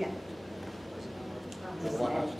Yeah. The one has to.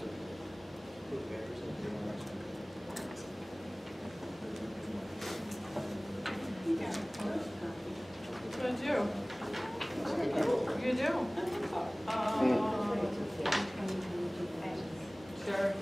You do. You do. Uh, Sure.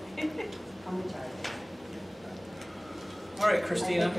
All right, Christina.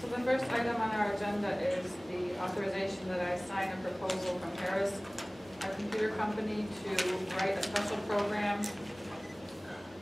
So the first item on our agenda is the authorization that I sign a proposal from Harris, our computer company, to write a special program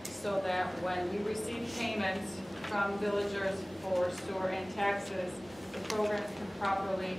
so we receive payments from villagers for sewer and taxes, the program can properly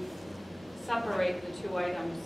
separate the two items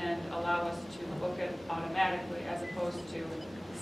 and allow us to book it automatically as opposed to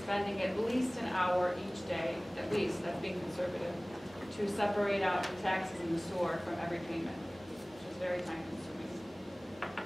spending at least an hour each day, at least, that's being conservative, to separate out the taxes and the sewer from every payment, which is very time consuming.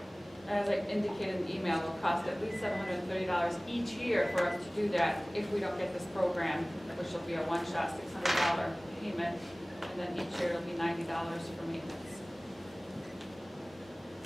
As I indicated in the email, it'll cost at least seven hundred and thirty dollars each year for us to do that if we don't get this program, which will be a one-shot six hundred dollar payment, and then each year it'll be ninety dollars for maintenance.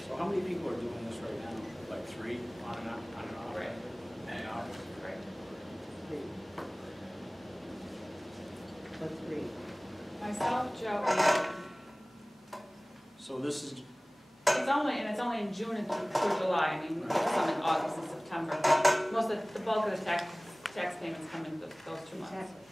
So how many people are doing this right now? Like three, on and off, on and off? Right. And off. Right. The three. Myself, Joe, and So this is, It's only, and it's only in June and through July, I mean, some in August and September. Most of, the bulk of the tax, tax payments come in th- those two months. Exactly.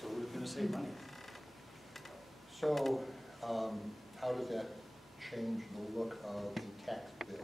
so we're gonna save money. So, um, how does that change the look of the tax bill?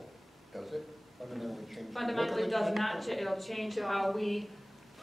Does it fundamentally change? the look of Fundamentally the does tax not, bill? cha- it'll change how we,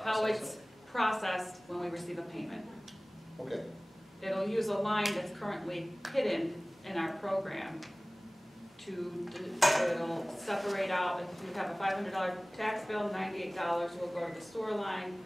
how Process it's processed when we receive a payment. Okay, It'll use a line that's currently hidden in our program to, it'll separate out, if you have a five hundred dollar tax bill, ninety-eight dollars will go to the store line,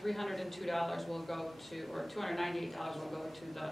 three hundred and two dollars will go to, or two hundred ninety-eight dollars will go to the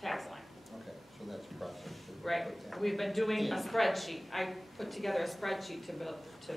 tax line. okay, so that's a process. Right, we've been doing a spreadsheet, I put together a spreadsheet to build, to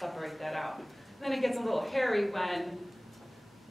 separate that out. Then it gets a little hairy when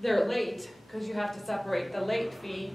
they're late, because you have to separate the late fee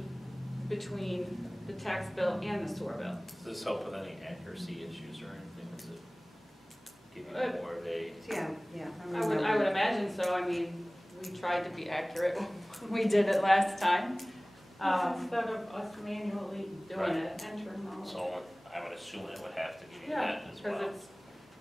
between the tax bill and the sewer bill. Does this help with any accuracy issues or anything? Does it give Uh, you more of a, Yeah, yeah. I would, I would imagine so, I mean, we tried to be accurate when we did it last time. Um, Instead of us manually doing it, entering all. so I would assume it would have to give you yeah, that as because well. it's,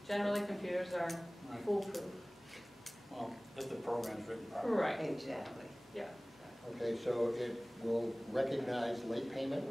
generally computers are Right. foolproof. Well, if the program's written properly. Right, Exactly. yeah. Okay, so it will recognize late payment?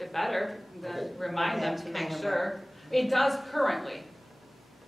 It better, Okay. remind them to make sure. It does currently.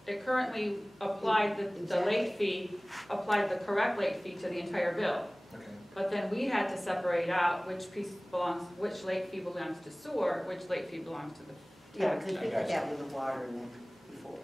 It currently applied the, the late fee, applied the correct late fee to the entire bill. Okay, But then we had to separate out which piece belongs, which late fee belongs to sewer, which late fee belongs to the Yeah, tax. because we did that with the water and then before.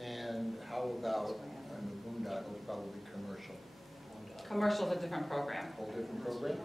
and how about, on the boondoggles, probably commercial? Commercial's a different program. Whole different program?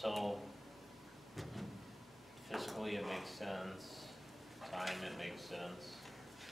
So fiscally, it makes sense, time, it makes sense,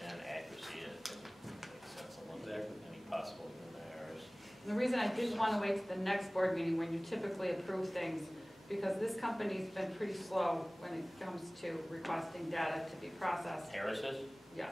and accuracy, it doesn't make sense. I wonder if any possible even there is. The reason I didn't want to wait to the next board meeting when you typically approve things, because this company's been pretty slow when it comes to requesting data to be processed. Harris's, Yeah.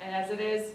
And as it is,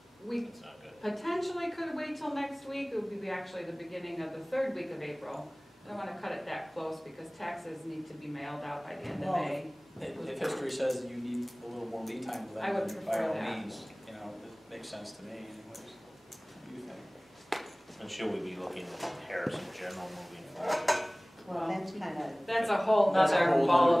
we it's not good. potentially could wait till next week, it would be actually the beginning of the third week of April. I don't want to cut it that close because taxes need to be mailed out by the end of Well, May. If if history says that you need a little more lead time with I would that, then by prefer all that. means, you know, it makes sense to me anyways. What do you think? And should we be looking at Harris in general moving forward? Well, that's kind of, That's a whole That's a nother whole ball of nother-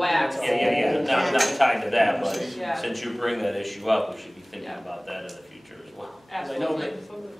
wax. Yeah, yeah, yeah, not, not tied to that, but Yeah. since you bring that issue up, we should be thinking Yeah. about that in the future as I know Absolutely.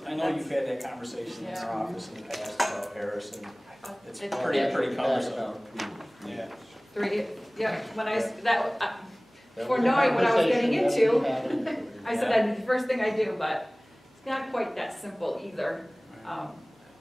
that, I know you've had that conversation in our office in the past about Harris, and it's It's pretty, Well, pretty that's cumbersome. about three- three Yeah. Three, yeah, when I, s- that, I- That For knowing what I was getting into. we. I said that'd be the first thing I do, but it's not quite that simple either. Um,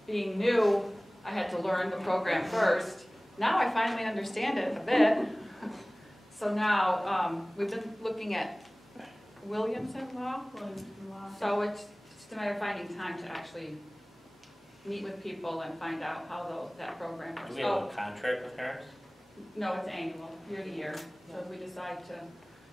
Being new, I had to learn the program first. Now I finally understand it a bit. So now, um, we've been looking at Williamson Law, so it's just a matter of finding time to actually meet with people and find out how tho- that program Do works. we have Oh, a contract with Harris? no, it's annual, year to year. So if we decide to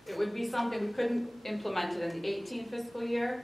It would be something, we couldn't implement it in the 18 fiscal year,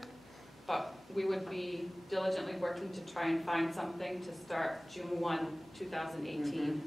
but we would be diligently working to try and find something to start June 1, 2018, mm-hmm.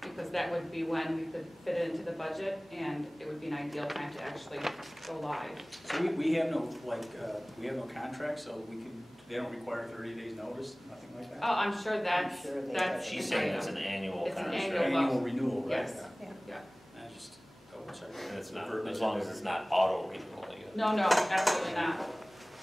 Because that would be when we could fit it into the budget, and it would be an ideal time to actually go live. So we, we have no, like, uh, we have no contract, so we can, they don't require thirty days notice, nothing like that? Oh, I'm sure that's, sure they that's. She's saying it's an annual It's an contract. annual. Annual renewal, right? Yes. Yeah. I just double check. And it's not, as long as it's not auto renewal. you- No, no, absolutely not.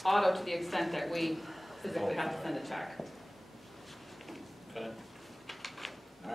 Auto to the extent that we physically have to send a check. Okay. All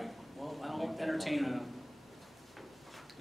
right, well, I'll entertain a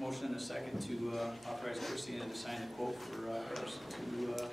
motion in a second to uh, authorize Christina to sign the quote for uh, Harris to uh,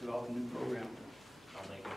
develop a new program. I'll make it.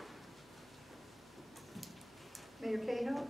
Mayor Cahill,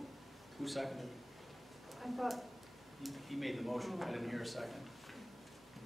Who seconded? I thought, He- He made the motion, I didn't hear a second.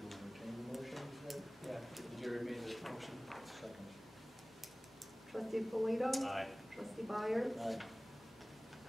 You entertain the motion, you said? Yeah, Jerry made the motion. Second. trustee Polito, Aye. trustee Byers, Aye.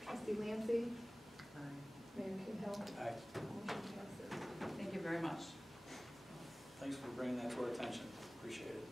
trustee Lancy, Aye. Mayor Cahill, Aye. motion passes. Thank you very much. Thanks for bringing that to our attention, appreciate it.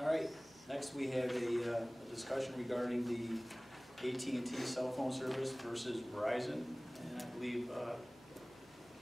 All right, next we have a uh, a discussion regarding the at and T cell phone service versus Verizon. And I believe, uh,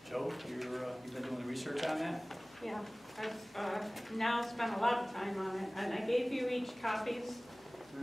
Joe, you're, uh, you've been doing the research on that? Yeah, I've uh, now spent a lot of time on it, and I gave you each copies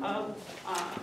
of, um,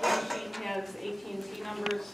one sheet has at and T numbers,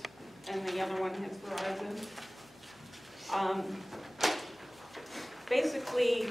and the other one has Verizon. Um, Basically,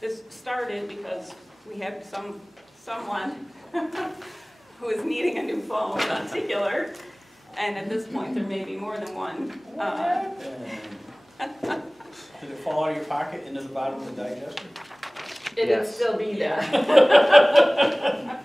this started because we had some, someone who was needing a new phone in particular, and at this point, there may be more than one. Uh, Did it fall out of your pocket into the bottom of the digester? It'd still be there.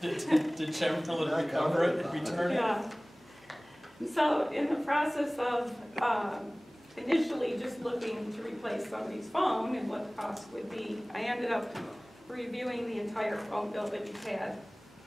Did did Chamberlain recover it and return it? Yeah. So in the process of um, initially just looking to replace somebody's phone and what the cost would be, I ended up reviewing the entire phone bill that we've had.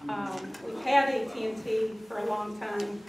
Um, We've had at and T for a long time,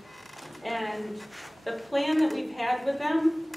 and the plan that we've had with them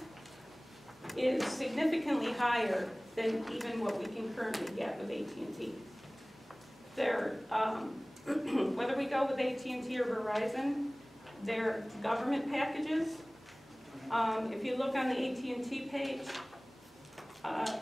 is significantly higher than even what we can currently get with at and T. They're, um, whether we go with at and T or Verizon, they're government packages. Um, If you look on the at and T page, uh,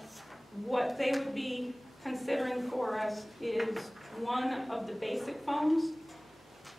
what they would be considering for us is one of the basic phones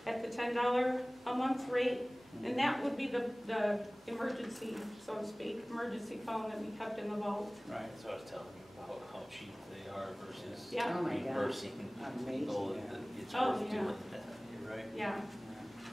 at the ten dollar a month rate, and that would be the, the emergency, so to speak, emergency phone that we kept in the vault. Right. So I was telling you about how cheap they are versus Yeah. Oh, my gosh. reimbursing Amazing. people. that It's Oh, worth yeah. doing that. You're right. Yeah.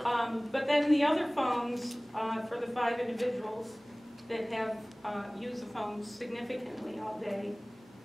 Um, But then the other phones, uh, for the five individuals that have uh, used the phones significantly all day,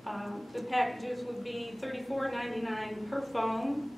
um, the packages would be thirty-four ninety-nine per phone.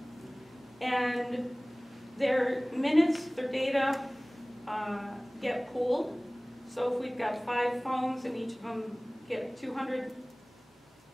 And their minutes, their data uh, get pooled. So if we've got five phones and each of them get two hundred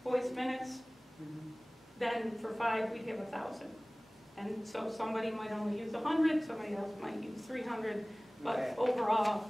voice minutes, Mhm. then for five, we'd have a thousand. And so somebody might only use hundred, somebody else might use three hundred, but Okay. overall,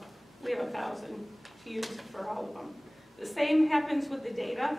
we have a thousand to use for all of them. The same happens with the data.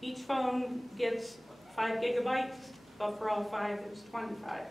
Each phone gets five gigabytes, but for all five, it's twenty-five.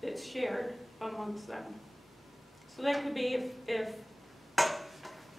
It's shared amongst them. So that could be if, if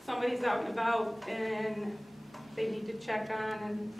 somebody's out and about and they need to check on, and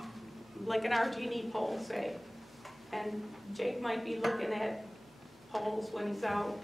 like an RG&E pole, say, and Jake might be looking at poles when he's out,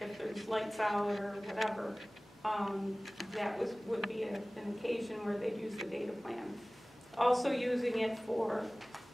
if there's lights out or whatever. Um, That was, would be a- an occasion where they'd use the data plan. Also using it for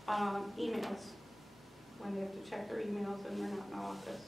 um, emails, when they have to check their emails and they're not in the office.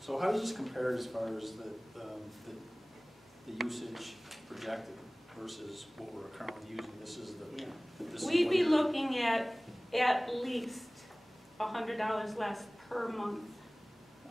So how does this compare as far as the, um, the, the usage projected versus what we're currently using? This is the. Yeah. this We'd what be you're- looking at at least $100 less per month.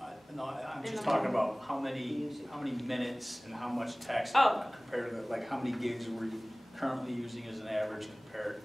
I- No, I- I'm just the- talking about how many, how many minutes and how much text Oh. compared to, the- like, how many gigs were you currently using as an average compared?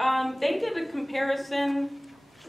Um, they did a comparison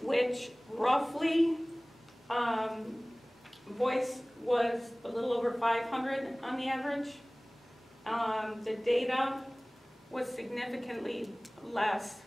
which roughly, um, voice was a little over 500 on the average. Um, The data was significantly less.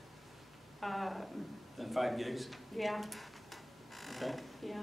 Um, Then five gigs, Yeah, okay? yeah.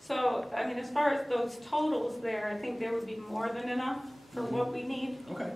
So, I mean, as far as those totals there, I think there would be more than enough for what we need. Okay,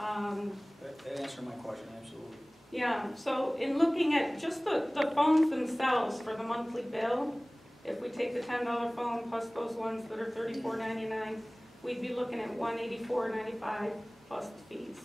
Um, that, that answered my question, absolutely. Yeah, so in looking at just the, the phones themselves for the monthly bill, if we take the ten dollar phone plus those ones that are thirty-four ninety-nine, we'd be looking at one eighty-four ninety-five plus the fees.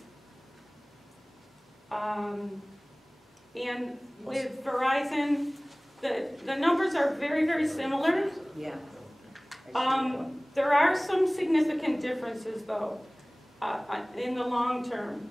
Um, and with Verizon, the, the numbers are very, very similar. Yeah. Um, there are some significant differences though, uh, uh, in the long term.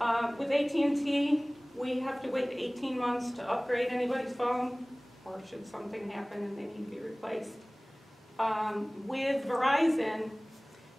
Uh, with AT&T, we have to wait eighteen months to upgrade anybody's phone, or should something happen and they need to be replaced. Um, with Verizon,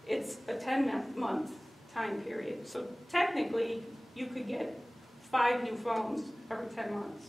it's a ten-month time period, so technically, you could get five new phones every ten months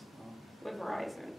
with Verizon.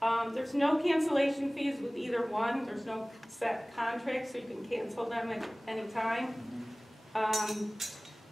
Um, there's no cancellation fees with either one, there's no set contract, so you can cancel them at any time. Um,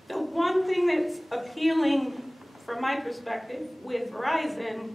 the one thing that's appealing from my perspective with Verizon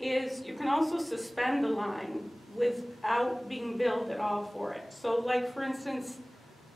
is you can also suspend the line without being billed at all for it. So like, for instance,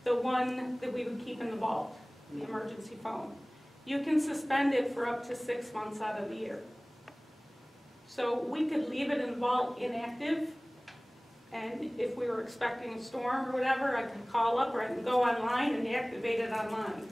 the one that we would keep in the vault, the emergency phone. You can suspend it for up to six months out of the year. So we could leave it in the vault inactive, and if we were expecting a storm or whatever, I could call up or I can go online and activate it online.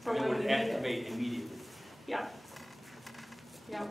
for It would need it. activate immediately. Yeah. Yeah.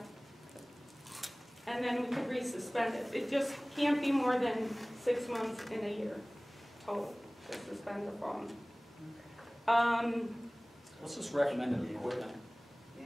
And then we could resuspend it. It just can't be more than six months in a year total to suspend the phone. Um, What's this recommended equipment? Yeah.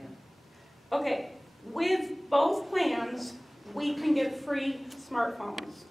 Okay, with both plans, we can get free smartphones.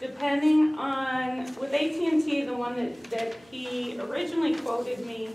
Depending on, with AT&T, the one that, that he originally quoted me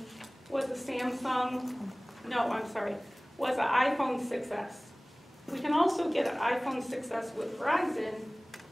was a Samsung, no, I'm sorry, was an iPhone 6S. We can also get an iPhone 6S with Verizon,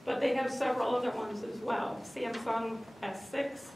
but they have several other ones as well. Samsung S6,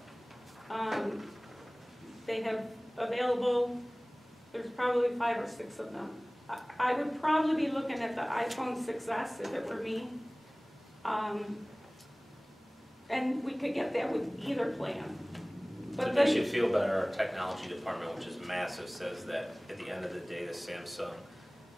um, they have available, there's probably five or six of them. I- I would probably be looking at the iPhone 6S if it were me. Um, And we could get that with either plan. But it makes you feel better, our technology department, which is massive, says that at the end of the day, the Samsung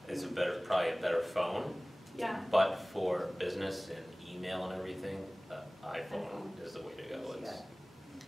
is a better, probably a better phone, yeah, but for business and email and everything, the iPhone is the way to go. It's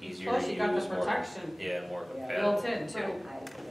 easier to Plus, use, you got the more, protection yeah, more Yeah. compatible, built in too.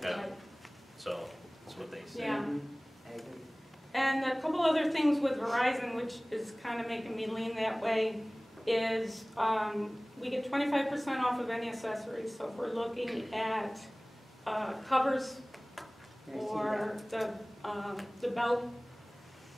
Yeah. so that's what they say. yeah. Mhm. I agree. And a couple other things with Verizon, which is kind of making me lean that way, is um, we get twenty-five percent off of any accessories. So if we're looking at uh, covers I see or the, um, the belt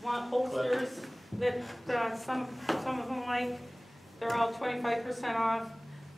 want holsters that uh, some, some of them like, they're all twenty-five percent off.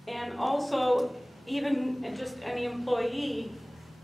And also, even just any employee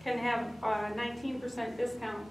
can have a nineteen percent discount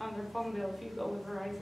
on their phone bill if you go with Verizon.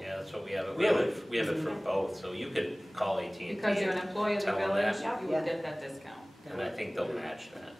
Yeah, that's what we have, it. we have it, we have it for both, so you could call AT&T, Because you're an employee of the Tell them village, that. you Yeah. would get that discount. and I think they'll match that.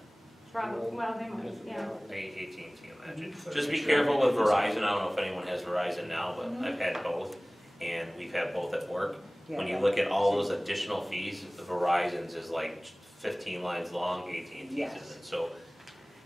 Probably, well, they might, yeah. A- AT&T will match it. Just be careful with Verizon, I don't know if anyone has Verizon now, but mm-hmm. I've had both, and we've had both at work. When you look at all those additional fees, the Verizon's is like fifteen lines long, AT&T's Yes. isn't, so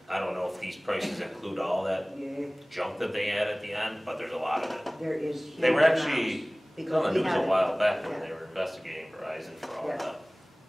I don't know if these prices include all that Yeah, junk that they add at the end, but there's a lot of it. there is. They were huge actually, amounts, it was because on the we news a have- while back when they were investigating Verizon for all Yeah. the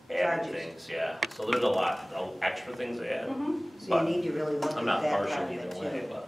added Charges. things, yeah. So there's a lot, of extra things they add. Mhm. So but you need to really look I'm at not that partial part of either it way, too. but,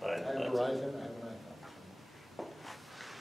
but I have that's- Verizon, I have an iPhone.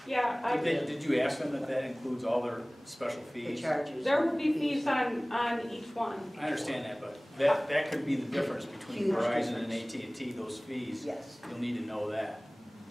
Yeah, I, Did they, did you ask them if that includes all their special The fees? charges. there will be fees on, on each one. I understand that, but that, that could be the difference between Huge Verizon and difference. AT&T, those fees. Yes. You'll need to know that.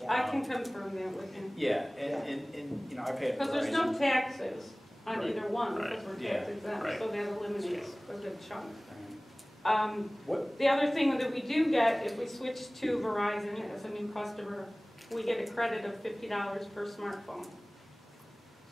I can confirm that with you. Yeah, and, and, and, you know, I've had Because there's no Verizon. taxes on Right. either one, Right. because we're Yeah. tax exempt, Right. so that eliminates a good chunk. Um, What, The other thing that we do get, if we switch to Verizon as a new customer, we get a credit of fifty dollars per smartphone.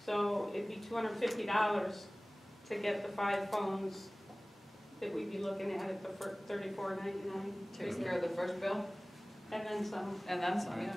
So it'd be two hundred and fifty dollars to get the five phones that we'd be looking at at the thirty-four ninety-nine, Takes care of the first bill, and then some. and then some, yeah.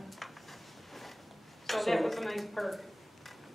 So that was a nice perk.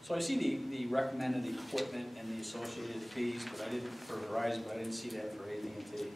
So I see the, the recommended equipment and the associated fees, but I didn't, for Verizon, but I didn't see that for AT&T.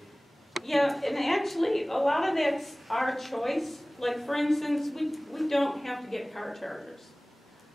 Yeah, and actually, a lot of that's our choice. Like, for instance, we, we don't have to get car chargers.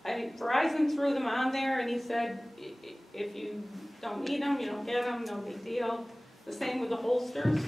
I mean, Verizon threw them on there, and he said, i- i- if you don't need them, you don't get them, no big deal. The same with the holsters,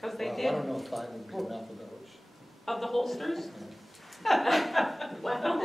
because they Well, I don't know if five would be enough of those. of the holsters. Well,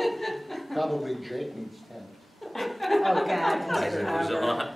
Probably Jake needs ten. Oh, God. There's a lot.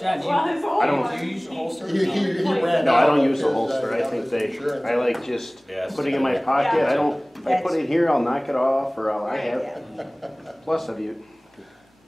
John, do well, you, his old I don't- one, do you use a he- holster? He, he, he No. ran No, I out don't use a because, holster, I that think they, insurance. I like just Yes. putting it in my pocket, I don't, I put it in here, I'll knock it off, or I'll, I have, plus have you,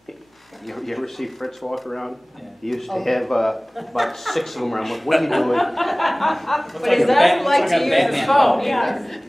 you, you ever see Fritz walk around? Yeah. He used to have, uh, about six of them around, like, what are you doing? But he doesn't like to use his phone Yes.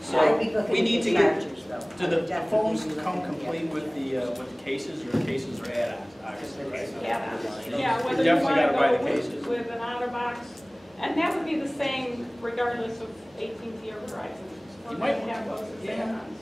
So, we need to use get, chargers, though. do the- the phones come complete with the, uh, with the cases, or cases are add-ons, obviously, right? Yeah, yeah, You whether you definitely wanna gotta buy go the with, cases. with an OtterBox, and that would be the same regardless of AT&T or Verizon. You We're might- gonna have those as yeah. add-ons.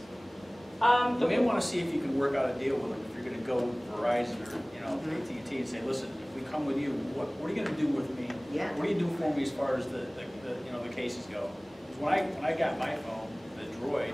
Um, You may the- wanna see if you can work out a deal with them, if you're gonna go with Verizon or, you know, AT&T, and say, listen, if we come with you, what, what are you gonna do with me? Yeah. What do you do for me as far as the, the, the, you know, the cases go? 'Cause When I, when I got my phone, the Droid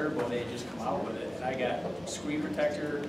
Turbo, they had just come out with it, and I got screen protector,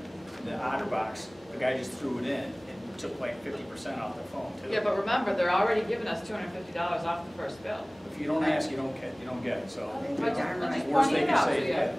the OtterBox, the guy just threw it in and took like fifty percent off the phone too. Yeah, but remember, they're already giving us two hundred and fifty dollars off the first bill. If you don't ask, you don't get, you don't get it, so. Well, you know, darn right. Worst they can out say to is, you. yeah,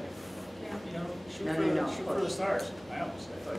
Yeah. you know, shoot No, for, no, the- no, shoot for the stars, I almost say, but,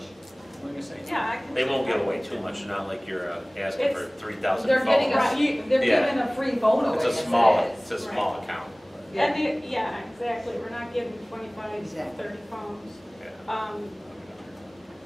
what am I gonna? Yeah, They won't give away too much, not like you're uh, asking for It's- three thousand They're getting a, you- they're Yeah. giving a free phone away. It's a small, it it's a small account. And the, yeah, exactly, we're not getting twenty-five, Exactly. thirty phones. Yeah. Um,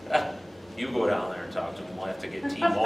You go down there and talk to them, we'll have to get T-Mobile.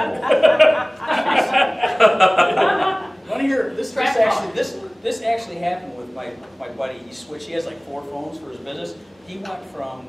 Want to hear, this, this Track actually, this, this actually happened with my, my buddy, he switched, he has like four phones for his business. He went from,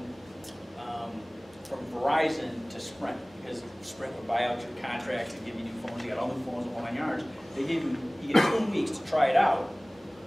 um, from Verizon to Sprint, because Sprint would buy out your contracts and give you new phones, he got all new phones in one yards. They gave him, he had two weeks to try it out.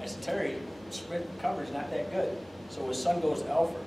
I said, Terry, Sprint coverage not that good. So his son goes to Alfred,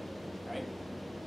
right?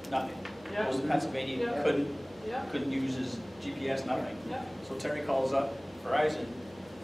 Nothing. Yeah. Goes to Pennsylvania, Yeah. couldn't, Yeah, couldn't use his GPS, nothing. yeah. So Terry calls up Verizon,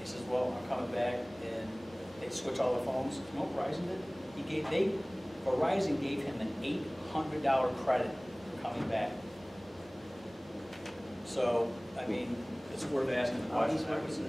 he says, well, I'm coming back, and they switch all the phones. You know what Verizon did? He gave, they, Verizon gave him an eight hundred dollar credit for coming back. So, I mean, it's worth asking the question, I would say.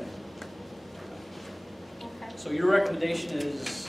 okay. So your recommendation is,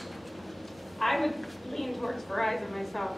I would lean towards Verizon myself.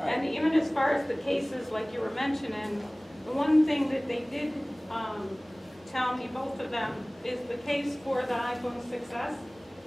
all And even as far as the cases, like you were mentioning, the one thing that they did um, tell me, both of them, is the case for the iPhone 6S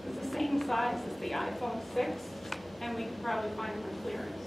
is the same size as the iPhone 6, and we could probably find them on clearance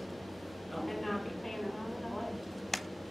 and not be paying an arm and a leg.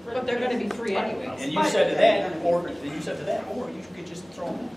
But they're gonna be the free case. anyway. and you said to that, or, then you said to that, or you could just throw them.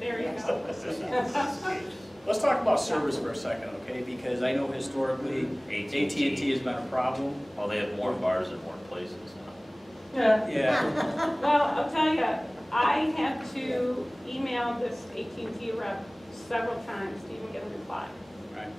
There you go. Let's talk about service for a second, okay? Because I know historically, AT&T has been a problem. Well, they have more bars in more places now. Yeah. Yeah. Well, I'll tell you, I had to email this AT&T rep several times to even get a reply. Right.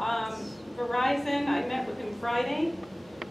Um, Verizon, I met with him Friday.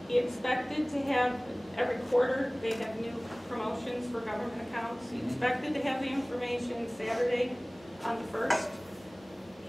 He expected to have, every quarter, they have new promotions for government accounts. He expected to have the information Saturday on the first.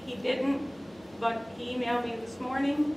He didn't, but he emailed me this morning,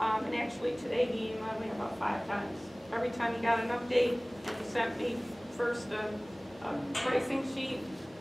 um, and actually today he emailed me about five times. Every time he got an update, he sent me first a, a pricing sheet,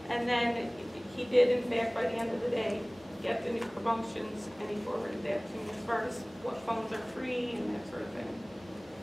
and then he did, in fact, by the end of the day, get the new promotions, and he forwarded that to me as far as what phones are free and that sort of thing.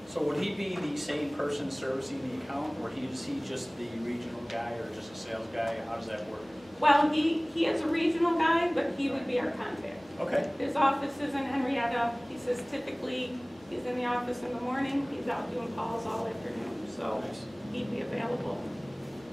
So would he be the same person servicing the account, or is he just the regional guy, or just a sales guy? How does that work? Well, he, he is a regional guy, but he would be our contact. Okay, His office is in Henrietta. He says typically he's in the office in the morning, he's out doing calls all afternoon, so nice. he'd be available.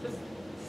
Just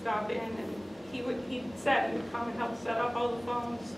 stop in and he would, he said he would come and help set up all the phones.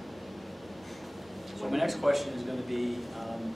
So my next question is gonna be, um,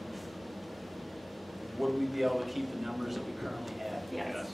would we be able to keep the numbers that we currently have? Yes,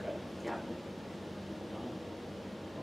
Okay. yeah.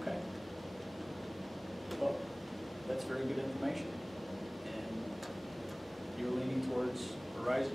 Okay. Well, that's very good information. And you're leaning towards Verizon?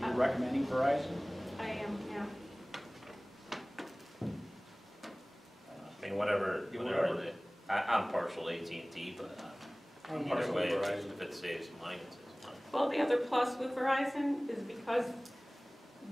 You're Uh, recommending Verizon? I am, yeah. I mean, whatever, You whatever they, I, I'm partial to AT&T, but I know. either way, Verizon. if it saves money, it saves money. Well, the other plus with Verizon is because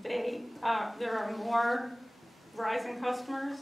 they, uh, there are more Verizon customers,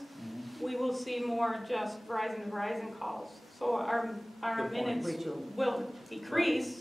we will see more just Verizon to Verizon calls. So our, our Good point. minutes Which will, will decrease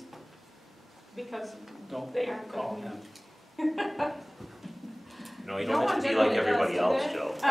because Don't they aren't call going them. No, you No don't have one to be like generally everybody does, else, do? Joe.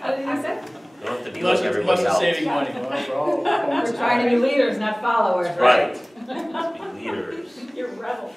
What did you say? You don't have to be Unless like it's, everybody unless it's else. saving money, well, for all. we're trying to be leaders, not followers, right? Right. Let's be leaders. You're rebels.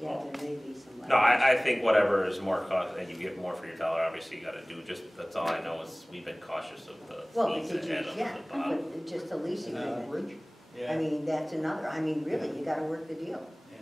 Yeah, there may be some. No, I, I think whatever is more cost, and you get more for your dollar, obviously you gotta do, just, that's all I know is we've been cautious of the Well, fees because that you, add up yeah, to the bottom. but just a lease agreement. Average? I Yeah, mean, that's another, I mean, really, you gotta work the deal. yeah,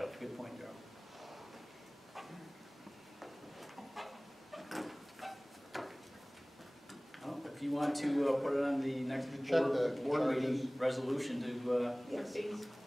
Yep. good point, Joe. Well, If you want to uh, put it on the next Check board, the board charges. meeting resolution to, uh, Yes.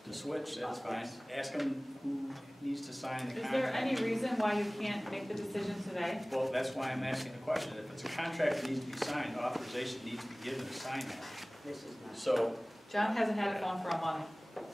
Fees. to switch, that's fine. Ask them who needs to sign the contract. Is contract. there any reason why you can't make the decision today? Well, that's why I'm asking the question. If it's a contract that needs to be signed, authorization needs to be given to sign that. This is not. So, John hasn't had a phone for a month.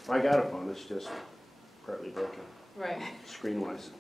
I got a phone, it's just partly broken, Right. screen-wise.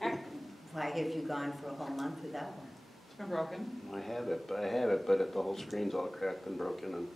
Why have you gone for a whole month without one? It's been broken. I have it, but I have it, but it- the whole screen's all cracked and broken and,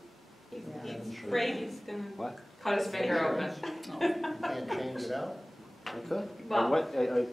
He's, he's afraid he's gonna, what? Cut his finger open. You can't change it out? I could. I Well- what, I, I, Is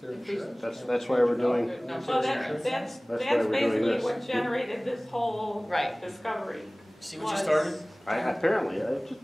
there insurance? That's- that's why we're doing- No well, insurance. that, that's, why that's we're doing basically this. what generated this whole Right. discovery. see what you was- started? I apparently, I just,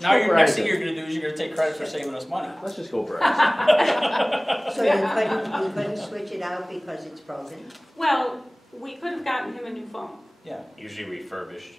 Now, your next thing you're gonna do is you're gonna take credit for saving us money. let's just go Verizon. So you couldn't, you couldn't switch it out because it's broken? Well, we could have gotten him a new phone, Yeah, Usually refurbished,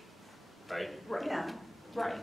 right? right, Yeah. right.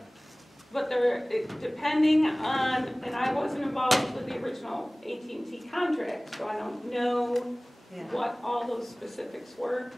But there, it- depending on, and I wasn't involved with the original AT&T contract, so I don't know Yeah. what all those specifics were.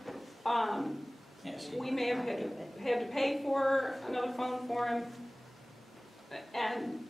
Um, yeah, see, We may have had to, had to pay for another phone for him, and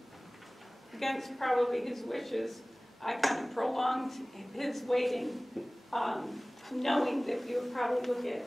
against probably his wishes, I kind of prolonged his waiting, um, knowing that you would probably look at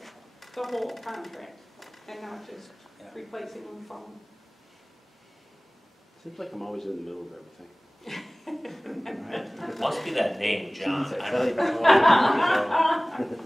the whole contract and not just Yeah. Replacing one phone. Seems like I'm always in the middle of everything. It must be that name, John. I Tell don't you.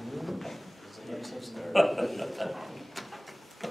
It's a nice start.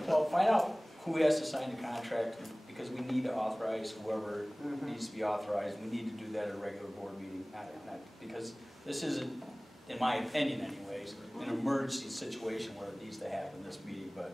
Well, find out who has to sign the contract, because we need to authorize whoever mm-hmm. needs to be authorized. We need to do that at a regular board meeting, not, not, because this isn't, in my opinion anyways, an emergency situation where it needs to happen this meeting, but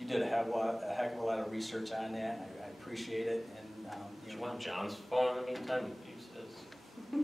you did a heck of a lot, a heck of a lot of research on that, and I, I appreciate it, and, um, Do you you want John's phone in the meantime? Use his.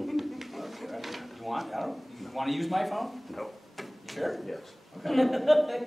You want, I don't, you wanna use my phone? No, You sure? yes. Okay.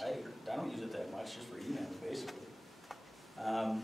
I, I don't use it that much, just for email, basically. Um,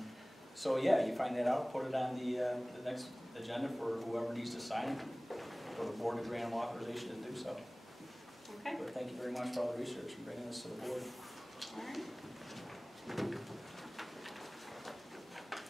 So, yeah, you find that out, put it on the, uh, the next agenda for whoever needs to sign it, for the board to grant them authorization to do so. Okay, But thank you very much for all the research and bringing this to the board. All right.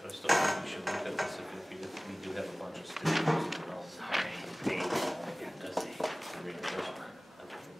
I still think we should look at this if we, if we do have a bunch of students, you know, paying, does the reimbursement,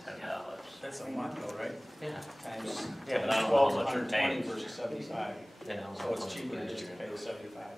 ten dollars. That's a month though, right? Yeah. Times. Yeah, but I don't know Twelve how to much you're 120 paying. Versus seventy-five, Yeah, so it's cheaper than just to pay the seventy-five.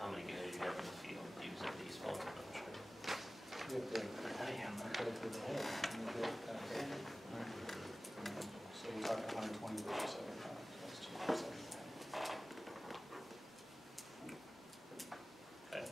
How many guys you have in the field using these phones, I'm not sure. You have to go through the whole, you know, that kind of thing. So you're talking hundred and twenty versus seventy-five, that's cheaper than seventy-five. Okay.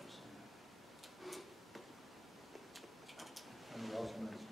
And we also mentioned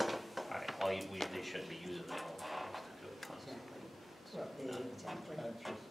All right, well, you- we, they should be using their own phones to do it constantly. Exactly. Exactly. That's just-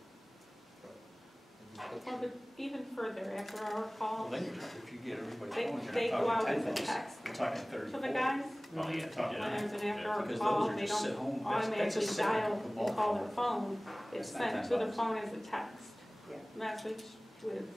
but- but even further, after our Well, call, then, you're- if you get everybody they, phones, you're they not go out talking ten with phones. text You're talking thirty. to the guys, Oh, yeah. planners, and after our Because call, those are they just sit don't home, that's, that's automatically just sitting dial at and call their phone. It's That's sent ten to the bucks. phone as a text Yeah. message with,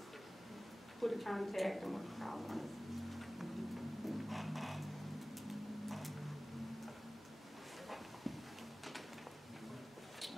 with a contact and what the problem is.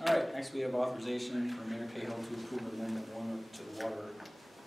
All right, next we have authorization for Mayor Cahill to approve amendment one to the water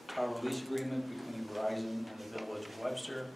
tower lease agreement between Verizon and the Village of Webster.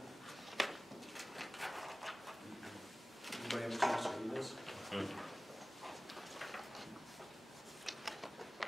Anybody have mm a chance to read this? Hmm.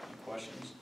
Any questions?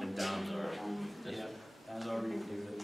And Dom's already, this, Yeah, Don's already reviewed it.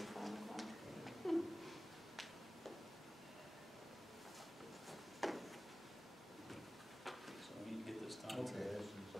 So we need to get this done. Okay, this is, uh,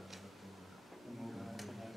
We'll move on to that.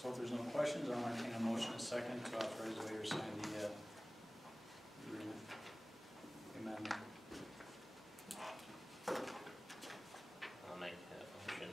So if there's no questions, I'll entertain a motion a second to authorize the mayor to sign the, uh, agreement. Amendment. I'll make that motion.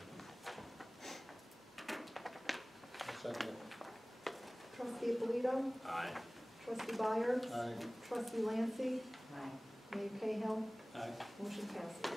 second, Trustee Polito, Aye. trustee Byers, I, trustee Lancy, Aye. Mayor Cahill, Aye. motion passes.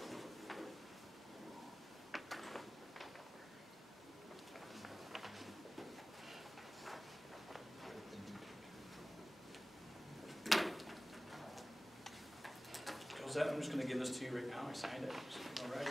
Josette, I'm just gonna give this to you right now, I signed it, all right.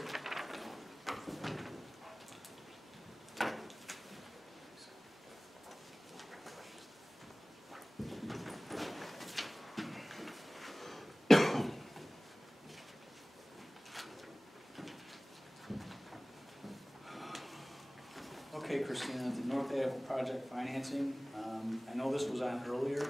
Okay, Christina, the North Ave project financing, um, I know this was on earlier,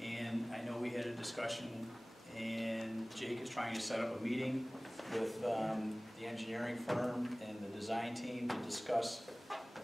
and I know we had a discussion, and Jake is trying to set up a meeting with, um, the engineering firm and the design team to discuss,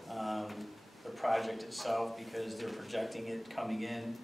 um, the project itself, because they're projecting it coming in,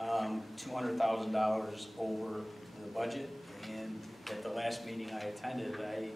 um, two hundred thousand dollars over the budget, and at the last meeting I attended, I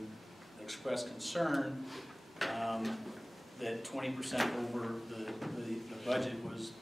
expressed concern, um, that twenty percent over the, the, the budget was,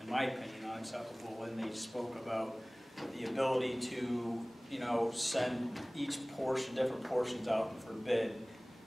in my opinion, unacceptable. When they spoke about the ability to, you know, send each portion, different portions out for bid.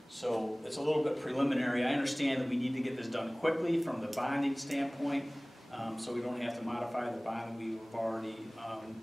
So it's a little bit preliminary. I understand that we need to get this done quickly from the bonding standpoint, um, so we don't have to modify the bond we've already, um,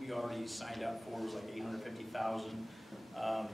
we already signed up for, it was like eight hundred fifty thousand. Um,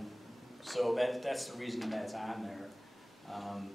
so that, that's the reason that's on there. Um,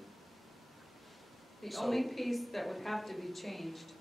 The So- only piece that would have to be changed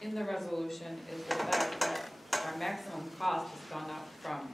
in the resolution is the fact that our maximum cost has gone up from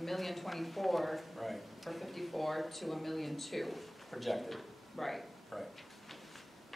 a million twenty-four Right, for fifty-four to a million two. projected, Right. right.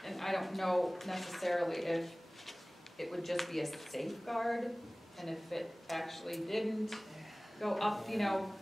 And I don't know necessarily if it would just be a safeguard, and if it actually didn't go up, you know,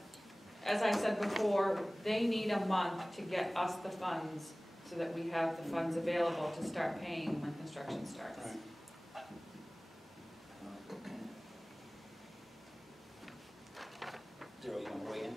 as I said before, they need a month to get us the funds so that we have the funds available to start paying when construction starts. Right. Zero, you want to weigh in?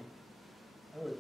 I would,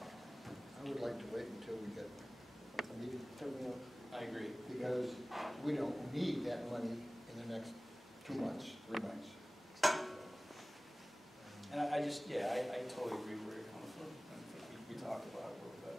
I would like to wait until we get a meeting, I agree. because we don't need that money in the next two months, three months. And I, I just, yeah, I, I totally agree where you're coming from. I think we, we talked about it a little bit.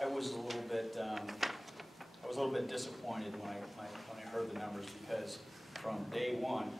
I, I was a little bit, um, I was a little bit disappointed when I, when I- when I heard the numbers, because from day one,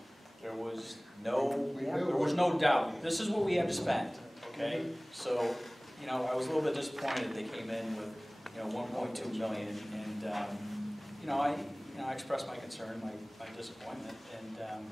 there was no, there was no doubt, this is what we have to spend, okay? So, you know, I was a little bit disappointed they came in with, you know, one point two million, and, um, you know, I, you know, I expressed my concern, my, my disappointment, and, um,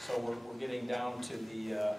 so we're, we're getting down to the, uh,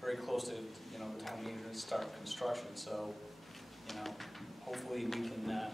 very close to, you know, the time we need to start construction, so, you know, hopefully we can, uh,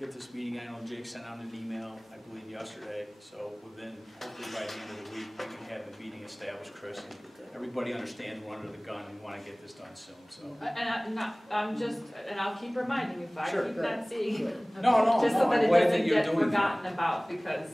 get this meeting, I know Jake sent out an email, I believe yesterday, so within, hopefully by the end of the week, we can have the meeting established, Chris, and everybody understands we're under the gun and wanna get this done soon, so. And I, not, I'm just, and I'll keep reminding you if I Sure. keep not seeing it. No, no, Just no, so that I'm it glad that doesn't you're get doing that. forgotten about, because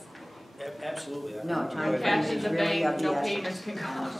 A- Absolutely. I- No, I'm time glad- cash in the really of bank, the no essence. payments can come.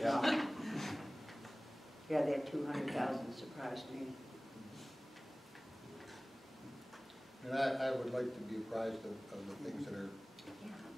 Yeah. Yeah, that two hundred thousand surprised me. And I, I would like to be apprised of, of the things that are,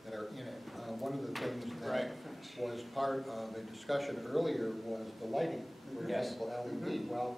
that are in it. Uh, one of the things Right. that was part of a discussion earlier was the lighting. For Yes. example, LED, well,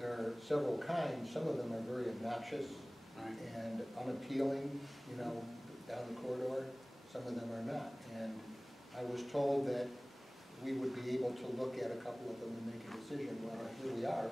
there are several kinds, some of them are very obnoxious Right. and unappealing, you know, down the corridor, some of them are not. And I was told that we would be able to look at a couple of them and make a decision, well, here we are,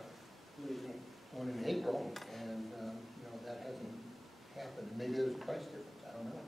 Leave it. one in April, and, um, you know, that hasn't happened. Maybe there's a price difference, I don't know.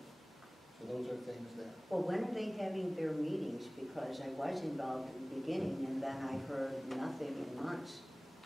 So those are things that, Well, when are they having their meetings? Because I was involved in the beginning and then I heard nothing in months.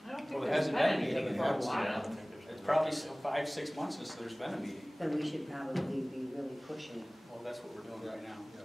I don't think Well, it there's hasn't been a been meeting anything for a else, Yeah, while. don't think there's. It's probably s- five, six months since there's been a meeting. Then we should probably be really pushing. Well, that's what we're doing right now. yeah.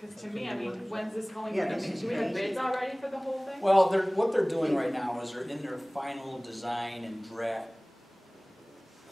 Because to me, I mean, when's this going, Yeah, I this mean, is do we have crazy. bids already for the whole thing? Well, they're, what they're doing right now is they're in their final design and draft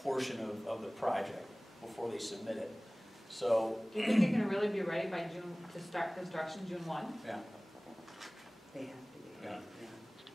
portion of, of the project before they submit it. So, Do you think it can really be ready by June, to start construction June one? yeah, They have to be. yeah,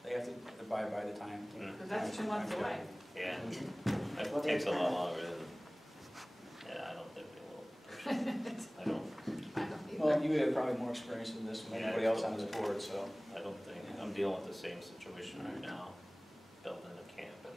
they have to abide by the time. Mm. Because that's two months away. Yeah, Well, that takes a lot longer than, yeah, I don't think we will. I don't, I don't. Well, you have probably more experience with this than Yeah. anybody else on this board, so. I don't think, I'm dealing with the same situation right now, building a camp, and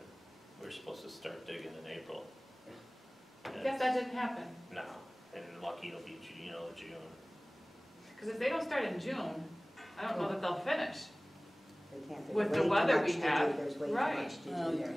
we're supposed to start digging in April. I guess that didn't happen. No, and lucky it'll be, Ju- you know, June. Because if they don't start in June, I don't know that they'll finish. They can't, there's With the way too weather much we to do. have, There's way too right. much to do there.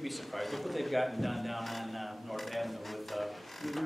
Be surprised. You'd be surprised. Look what they've gotten done down on uh, North Avenue with, uh,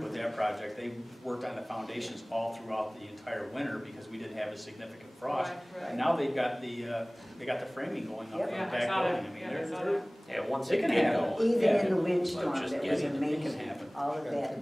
with that project. They worked on the foundations all throughout the entire winter because we didn't have a significant frost. Right, And now they've got the, uh, they got the framing going up in the Yeah, I back saw building. I mean, yeah, I they're, saw they're, that. Yeah, once It it can get happen. going. Even Yeah. in the windstorm, Just that was getting- it amazing. happen. All of that,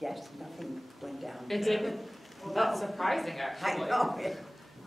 yes, nothing went down. It didn't, well, that's surprising, I actually. know,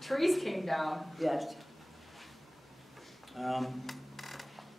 Trees came down. yes. um,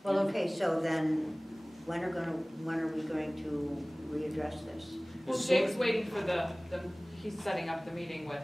Well, okay, so then, when are gonna, when are we going to readdress this? Well, Jake's waiting for the, the, he's setting up the meeting with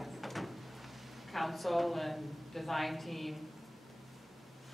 council and design team.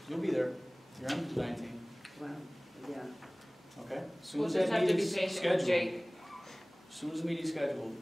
you'll be there. You're on the design team, Well, yeah. okay? As Soon We'll as just that have to be meeting's patient with scheduled, Jake. as soon as the meeting's scheduled,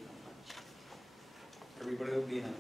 everybody will be in.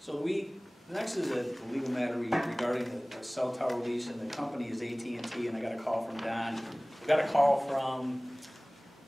So we, next is a legal matter regarding the cell tower lease, and the company is at and I got a call from Don. We got a call from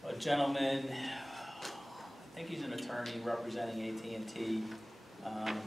a gentleman, I think he's an attorney representing AT&T. um,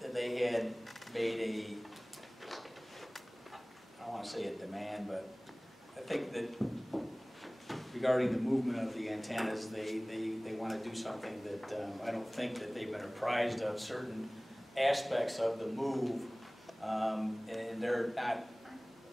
That they had made a, I don't wanna say a demand, but I think that regarding the movement of the antennas, they, they, they wanna do something that, um, I don't think that they've been apprised of certain aspects of the move, um, and they're not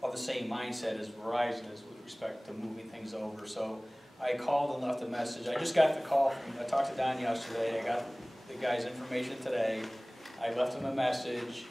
of the same mindset as Verizon is with respect to moving things over, so I called and left a message, I just got the call, from I talked to Don yesterday, I got the guy's information today, I left him a message,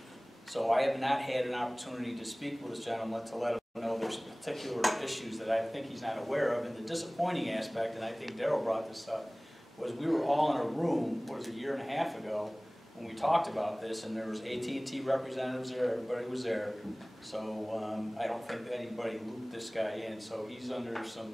so I have not had an opportunity to speak with this gentleman to let him know there's particular issues that I think he's not aware of, and the disappointing aspect, and I think Daryl brought this up, was we were all in a room, what was it, a year and a half ago, when we talked about this, and there was AT&T representatives there, everybody was there, so, um, I don't think that anybody looped this guy in, so he's under some,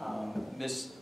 um, mis,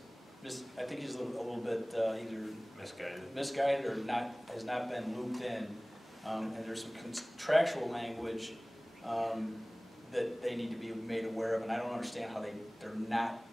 mis, I think he's a little, a little bit, uh, either Misguided. misguided or not, has not been looped in. Um, and there's some contractual language, um, that they need to be made aware of, and I don't understand how they, they're not,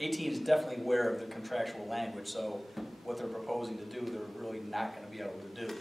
AT is definitely aware of the contractual language, so what they're proposing to do, they're really not gonna be able to do.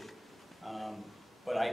Um, But I,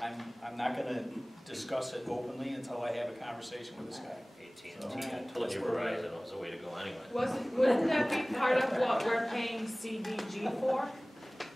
I, I'm, I'm not gonna discuss it openly until I have a conversation with this guy. AT&T, I told you Verizon was the way to go anyway. Wasn't, wouldn't that be part of what we're paying CDG for?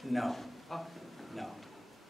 No, Oh. no,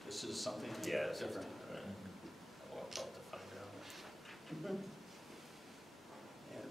this is something Yeah, it's different. I won't have to find out.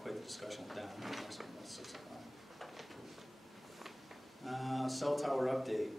Yeah, quite the discussion with Don. About six o'clock. Uh, Cell tower update.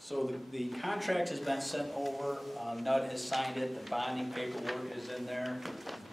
So the, the contract has been sent over, uh, NUD has signed it, the bonding paperwork is in there.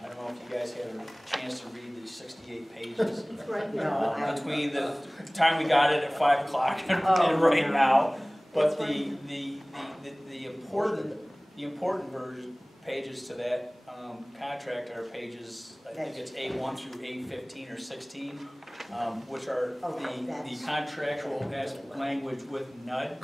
I don't know if you guys had a chance to read the sixty-eight pages. Right No, here. I- Between the time we got it at five o'clock and Oh, and right no. now. But the, right the, the, the- the important, the important version, pages to that, um, contract are pages, I think it's A one through A fifteen or sixteen, um, which are Okay, the, the contractual as language with NUD.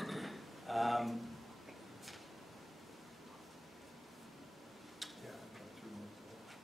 Um, Yeah, I've got three minutes left.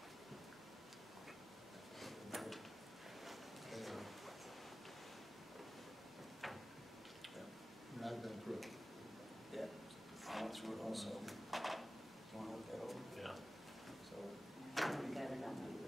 And I've been through it. yeah, I went through it also. You wanna look that over? Yeah. So, I haven't got it on my list.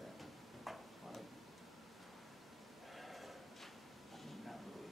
not really.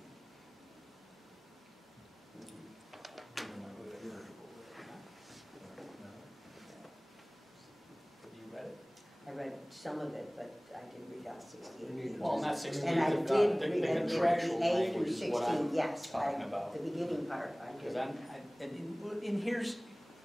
Have you read it? I read some of it, but I didn't read all sixty-eight. Well, not sixteen, And I the, did the read the it, contractual the A language through is what sixteen, I'm yes, talking I- about. the beginning part, I Because did. I'm, I- and, in- and here's,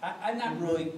I, I'm not really,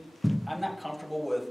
I'm not comfortable with,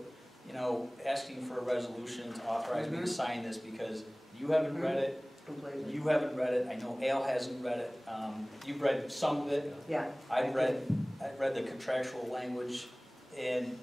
you know, asking for a resolution to authorize me to Mhm. sign this because you haven't read it, Completely. you haven't read it, I know Al hasn't read it, um, you've read some of it, Yeah. I've read, I've read the contractual language, and,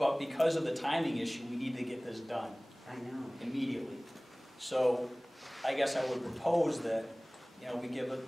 but because of the timing issue, we need to get this done I know. immediately. So I guess I would propose that, you know, we give it-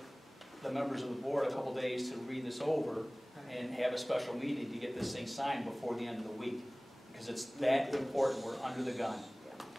the members of the board a couple days to read this over and have a special meeting to get this thing signed before the end of the week. Because it's that important, we're under the gun.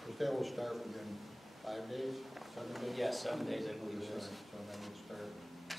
But that will start within five days, seven days? Yes, seven days, I believe it is. So then we'll start.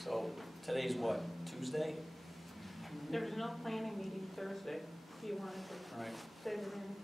So today's what, Tuesday? There's no planning meeting Thursday, if you wanted to All right. fit it in.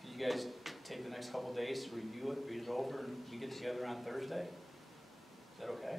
Could you guys take the next couple days to review it, read it over, and we get together on Thursday? Is that okay?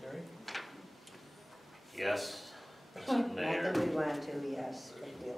Jerry? Yes, Not Mr. that we want to, yes, but we'll,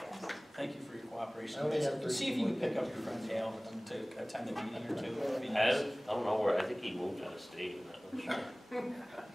yes. Thank you for your cooperation. I only have See if you can pick up your friend Dale to attend the meeting or two. It'd be I nice. don't- I don't know where, I think he moved out of state, I'm not sure.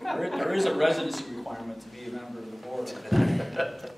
There there is a residency requirement to be a member of the board.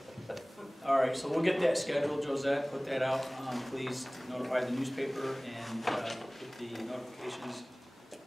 All right, so we'll get that scheduled, Josette, put that out. Um, Please notify the newspaper and uh, get the notifications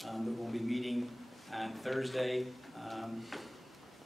um, that we'll be meeting on Thursday um,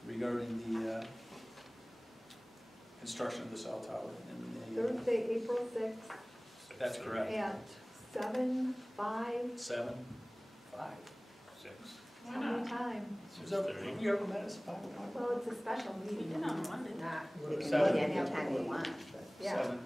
regarding the uh, construction of the cell tower. and the- Thursday, April sixth, That's correct. at seven, five, Seven, five. Six. how many time? Who's ever- Have you ever met us? Five o'clock? Well, it's a special We meeting. did on Monday. We can Seven. do it anytime we want, but Yeah. Seven.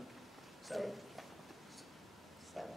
Seven. seven.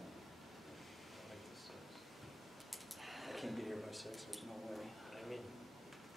I can't get here by six, there's no way. I mean,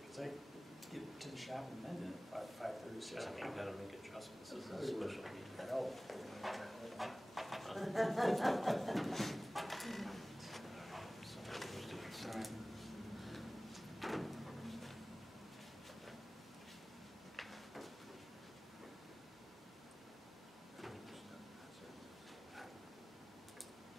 Because I get to the shop in Mendon at five, five-thirty, six I mean, o'clock. you gotta make adjustments, this is a special meeting. Oh. So, we'll do it. Sorry.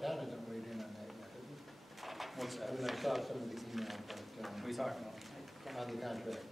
Don, Don hasn't weighed in on that yet, has he? What's that? I mean, I saw some of the email, but, What are you um, talking about? on the contract.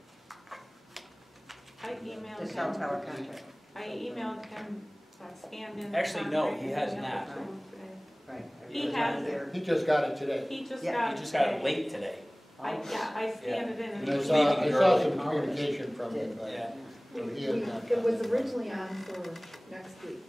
I emailed The cell him, tower contract, I emailed him, uh, scanned in. Actually, no, he has emailed it not. to him today. right. He has there. He just got it today. He just Yeah. got. You just got it today. late today. I, yeah, I scanned it in And and I he was saw, leaving I saw some communication from him, but Yeah. We- he has not It was originally on for next week.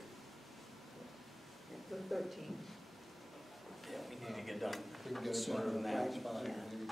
The thirteenth. Yeah, we need to get done. if we can get it Sooner done than in the that. right spot, Yeah. maybe.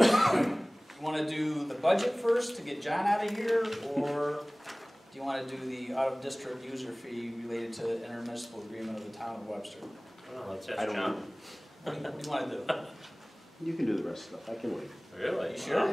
You want to do the budget first to get John out of here, or do you want to do the out-of-district user fee related to intermunicipal agreement of the town of Webster? Well, let's I ask don't John. What do you- what do you want to do? You can do the rest of stuff, I can wait. Really? You sure?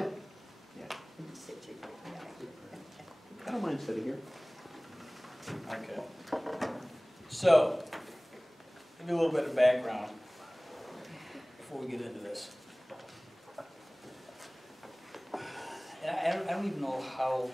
Sit your- I don't mind sitting here. Okay. So, give you a little bit of background. before we get into this. And I, I don't, I don't even know how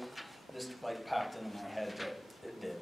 this like popped into my head that it did.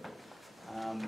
Um,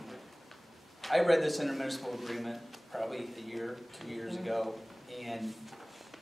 I read this intermunicipal agreement probably a year, two years ago, and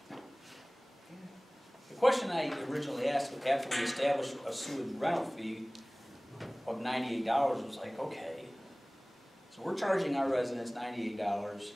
the question I originally asked after we established a sewage rental fee of ninety-eight dollars was like, okay, so we're charging our residents ninety-eight dollars,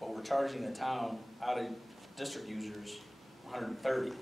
but we're charging the town out of district users hundred and thirty.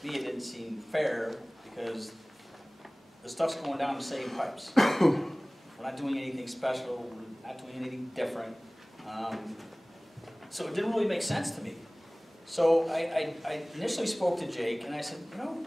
To me, it didn't seem fair, because the stuff's going down the same pipes. We're not doing anything special, we're not doing anything different. Um, So it didn't really make sense to me. So I, I, I initially spoke to Jake, and I said, you know,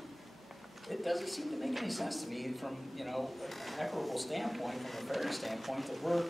it doesn't seem to make any sense to me from, you know, an equitable standpoint, from a fairness standpoint, that we're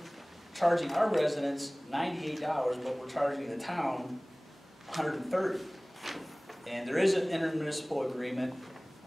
charging our residents ninety-eight dollars, but we're charging the town hundred and there is an intermunicipal agreement,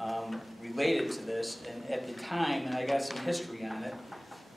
um, related to this, and at the time, and I got some history on it,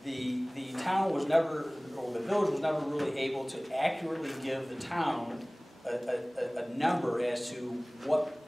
the, the town was never, or the village was never really able to accurately give the town a, a, a, number as to what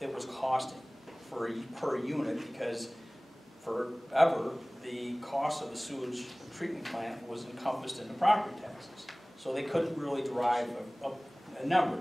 it was costing for, per unit, because forever, the cost of the sewage treatment plant was encompassed in the property taxes. So they couldn't really derive a, a number.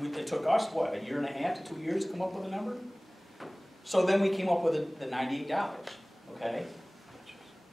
It, took us, what, a year and a half to two years to come up with a number? So then we came up with the- the ninety-eight dollars, okay?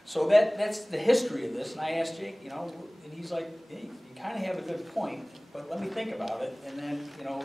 So that, that's the history of this, and I asked Jake, you know, and he's like, hey, you kinda have a good point, but let me think about it, and then, you know,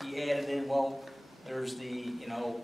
he, he added in, well, there's the, you know,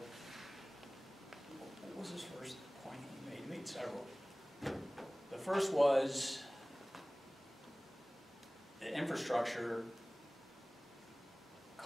what was his first point he made? He made several. The first was the infrastructure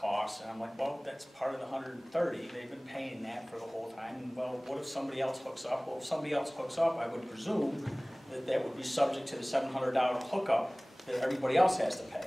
costs, and I'm like, well, that's part of the hundred and thirty, they've been paying that for the whole time, and well, what if somebody else hooks up? Well, if somebody else hooks up, I would presume that that would be subject to the seven hundred dollar hookup that everybody else has to pay.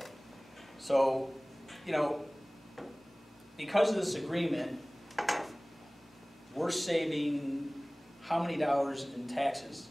So, you know, because of this agreement, we're saving how many dollars in taxes,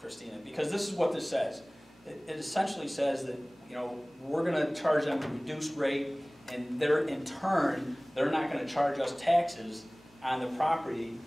Christina? Because this is what this says. It it essentially says that, you know, we're gonna charge them a reduced rate, and they're, in turn, they're not gonna charge us taxes on the property,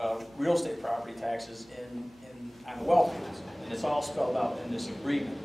uh, real estate property taxes in, in, on the well fields. And it's all spelled out in this agreement,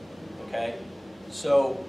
okay? So,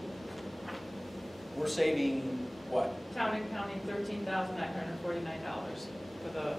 we're saving, what, Town and county, thirteen thousand nine hundred forty-nine dollars for the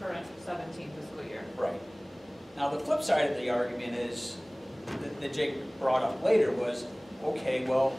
current seventeen fiscal year. Right. Now, the flip side of the argument is, that, that Jake brought up later was, okay, well,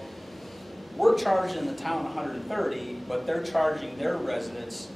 we're charging the town hundred and thirty, but they're charging their residents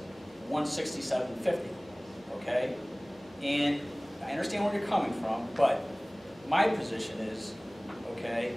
one sixty-seven fifty, okay? And I understand where you're coming from, but my position is, okay,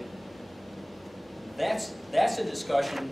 that's, that's a discussion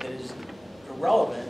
that is irrelevant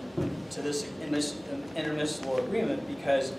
to this intermunicipal agreement, because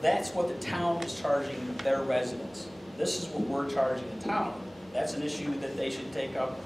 that's what the town is charging their residents. This is what we're charging the town. That's an issue that they should take up,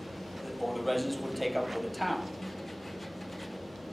or the residents would take up with the town.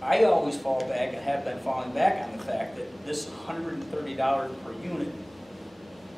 I always fall back, and have been falling back on the fact that this hundred and thirty dollars per unit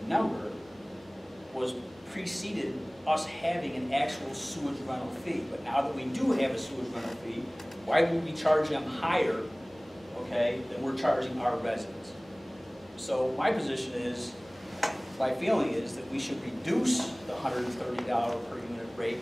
number was preceded us having an actual sewage rental fee. But now that we do have a sewage rental fee, why would we charge them higher, okay, than we're charging our residents? So my position is, my feeling is that we should reduce the hundred and thirty dollar per unit rate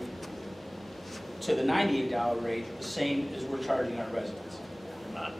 to the ninety-eight dollar rate, the same as we're charging our residents. You're not,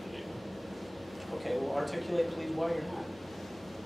Okay, well, articulate please why you're not.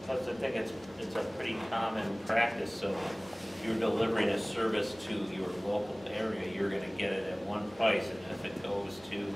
Plus, I think it's, it's a pretty common practice, so if you're delivering a service to your local area, you're gonna get it at one price, and if it goes to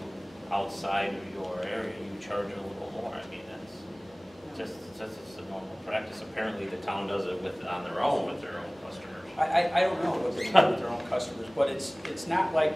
outside of your area, you charge a little more, I mean, that's just, that's just a normal practice. Apparently, the town does it with, on their own, with their own. I, I, don't know what they do with their own customers, but it's, it's not like,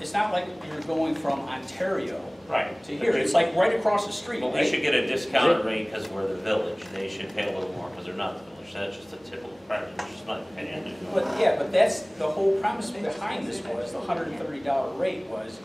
it's not like you're going from Ontario Right. to here, it's like right across the street, Well, we right? should get a discounted rate because we're the village, they should pay a little more because they're not the village, that's just a typical practice, it's just my opinion. But, yeah, but that's, the whole premise behind this was, the hundred and thirty dollar rate was,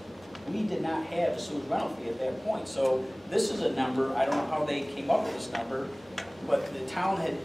we did not have a sewage rental fee at that point. So this is a number, I don't know how they came up with this number, but the town had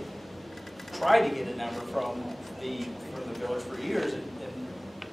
tried to get a number from the, from the village for years, and, and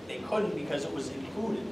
they couldn't because it was included.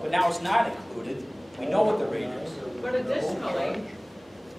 But now it's not included, we know what the rate is. But additionally,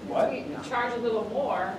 What? we charge a little more,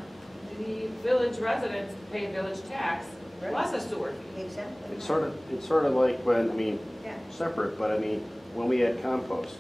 the village residents pay village tax, plus a sewer fee. Exactly. It's sort of, it's sort of like when, I mean, Yeah. separate, but I mean, when we had compost.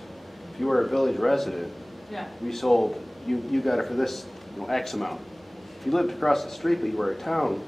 If you were a village resident, Yeah, we sold, you, you got it for this, you know, X amount. If you lived across the street, but you were a town,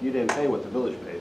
you didn't pay what the village paid.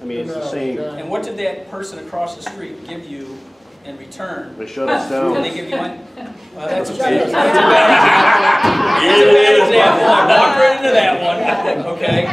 I mean, it's the same, And what did that person across the street give you in return? they shut us Did they down. give you one? Well, uh, that's a Shut us bad, that's a bad, that's a bad example, I walked right into that one, okay?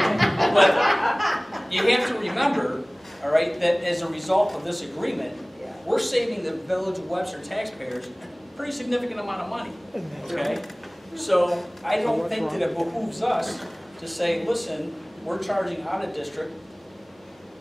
But you have to remember, all right, that as a result of this agreement, we're saving the village of Webster taxpayers a pretty significant amount of money, okay? So I don't think that it behooves us to say, listen, we're charging out of district,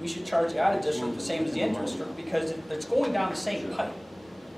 we should charge out of district the same as the in-district, because it's going down the same pipe.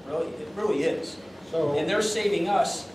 Really, it really is. And they're saving us,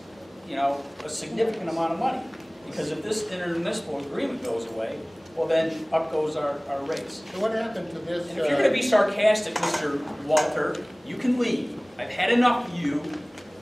you know, a significant amount of money. Because if this intermunicipal agreement goes away, well then up goes our, our rates. so what happened to this? And if you're uh, gonna be sarcastic, Mr. Walter, you can leave. I've had enough of you,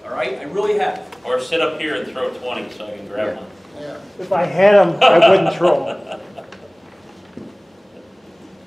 all right? I really have. Or sit up here and throw twenty so I can grab one. Yeah, If I had them, I wouldn't throw them.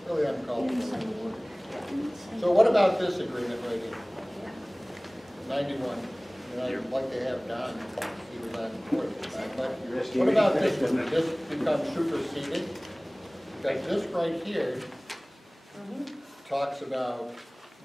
really uncalled for. So what about this agreement right here? Ninety-one, and I'd like to have Don, he was on board this time, but what about this one? This becomes superseded? Because this right here mm-hmm. talks about,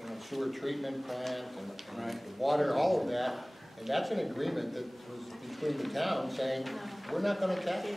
you know, sewer treatment plant and- and Right. the water, all of that, and that's an agreement that was between the town saying, we're not gonna tax it.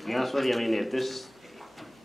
To be honest with you, I mean, at this,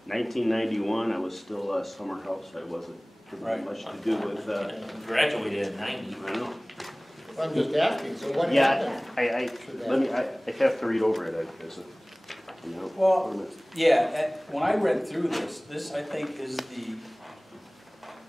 nineteen ninety-one, I was still a summer house, so I wasn't, didn't Right. much to do with, uh, Graduated in ninety. I don't know. I'm just asking, so what Yeah, happened? I, I, let me, I, I have to read over it, I guess, you know. Well, Yeah, at- when I read through this, this I think is the,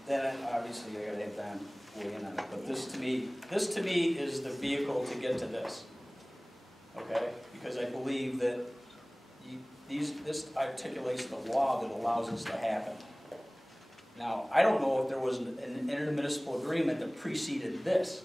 then obviously I gotta have Don weigh in on it, but this to me, this to me is the vehicle to get to this. Okay? Because I believe that you, these, this articulates the law that allows this to happen. Now, I don't know if there was an an intermunicipal agreement that preceded this.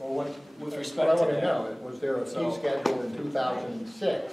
Well, what, With what respect I to want to know, was there a fee So- schedule in two thousand and six?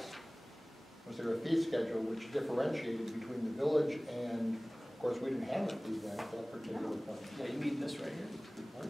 Was there a fee schedule which differentiated between the village and, of course, we didn't have a fee then at that particular point. Yeah, you mean this right here?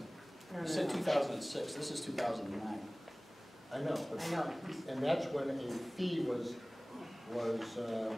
You said two thousand and six, this is two thousand and nine. I know, but, I know. and that's when a fee was, was, um,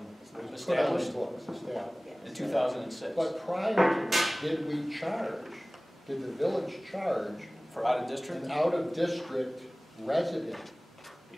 was put on the Established. books, established. In two thousand and six, But prior to this, did we charge, did the village charge for out of district? an out-of-district resident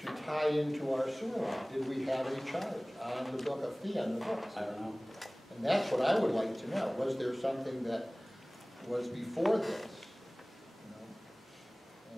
to tie into our sewer line? Did we have a charge on the book, a fee on the books? I don't know. And that's what I would like to know. Was there something that was before this? You know?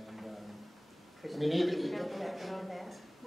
And, um, I mean, even, Christine, you know that?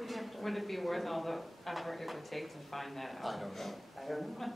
We have to- would it be worth all the effort it would take to find that I out? don't know. I don't know.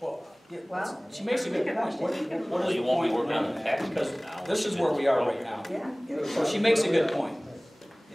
Well, yeah, Well- she makes a good point. What, what is Well, the you won't be point working on of the that? tax Because code now. this is where we are right now. Yeah. So she makes a good point.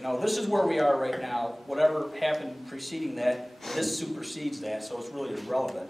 You know, this is where we are right now. Whatever happened preceding that, this supersedes that, so it's really irrelevant.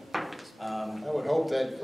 Um, I would hope that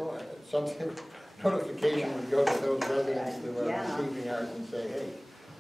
something, notification would go to those residents who are Yeah. receiving ours and say, hey,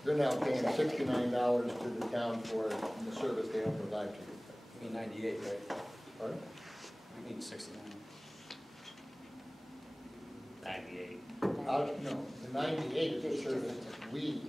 you're now paying sixty-nine dollars to the town for the service they don't provide to you. You mean ninety-eight, right? Pardon? You mean sixty-nine? Ninety-eight. Out, no, the ninety-eight is the service that we,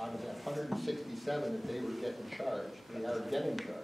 out of that hundred and sixty-seven that they were getting charged, they are getting charged.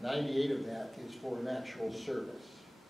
Ninety-eight of that is for an actual service.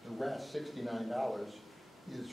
The rest, sixty-nine dollars, is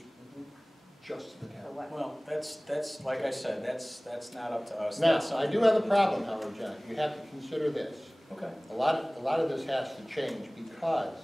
just the For town. Well, that's, that's, like I said, that's, that's not up to us. Now, That's I something- do have a problem, Howard John, you have to consider this. Okay. A lot, of- a lot of this has to change because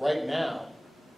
right now,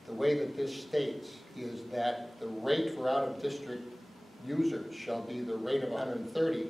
the way that this states is that the rate for out-of-district users shall be the rate of 130,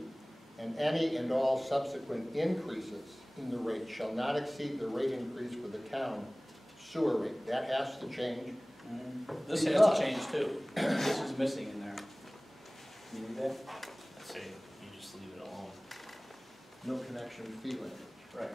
and any and all subsequent increases in the rate shall not exceed the rate increase for the town sewer rate. That has to change. Mhm. This has to change too. This is missing in there. You read that? I'd say you just leave it alone. No connection fee language. Right.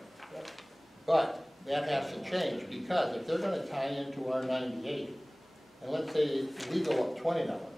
But that has to change, because if they're gonna tie into our ninety-eight, and let's say we go up twenty dollars. Yep.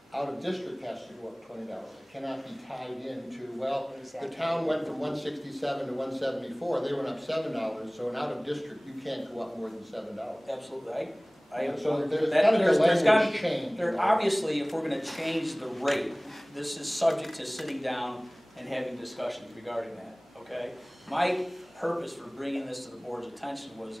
Out of district has to go up twenty dollars. It cannot be tied into, well, the Exactly. town went from one sixty-seven to one seventy-four, they went up seven dollars, so an out of district, you can't go up more than seven dollars. Absolutely, I, I. So there's that- gotta be a there's- there's gotta- language change. There, obviously, if we're gonna change the rate, this is subject to sitting down and having discussions regarding that, okay? My purpose for bringing this to the board's attention was,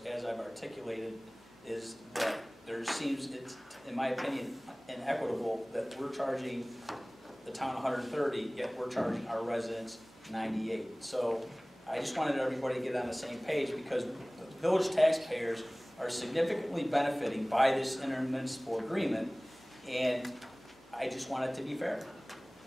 as I've articulated, is that there seems, in my opinion, inequitable that we're charging the town hundred and thirty, yet we're charging our residents ninety-eight. So I just wanted everybody to get on the same page, because village taxpayers are significantly benefiting by this intermunicipal agreement, and I just want it to be fair.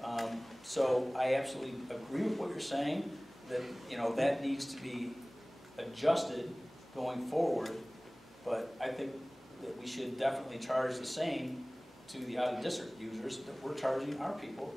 Um, So I absolutely agree with what you're saying, that, you know, that needs to be adjusted going forward, but I think that we should definitely charge the same to the out-of-district users that we're charging our people,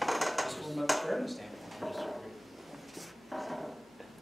just from a fairness standpoint.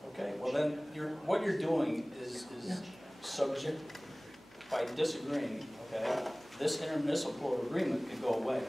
Okay, well then, you're, what you're doing is, is subject, by disagreeing, okay, this intermunicipal agreement could go away,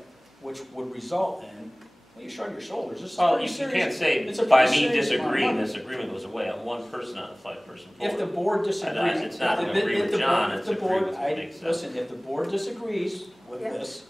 which would result in, well, you shrug your shoulders, this is Well, pretty you you serious. can't say, it's a by pretty me serious amount of disagreeing, money. this agreement goes away, I'm one person on a five-person If the board. board disagrees. it's not if an the- agree if with the John, board- it's the agree board- with I- makes sense. Listen, if the board disagrees with Yeah. this,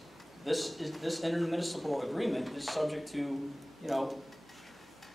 this is, this intermunicipal agreement is subject to, you know,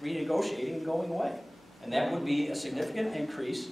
renegotiating and going away. And that would be a significant increase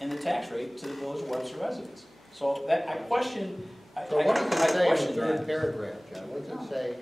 in the tax rate to the village of Webster residents. So that, I question, I, I So what does I it say in question the third that. paragraph, John? What does it say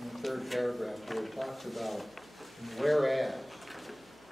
in the third paragraph where it talks about whereas?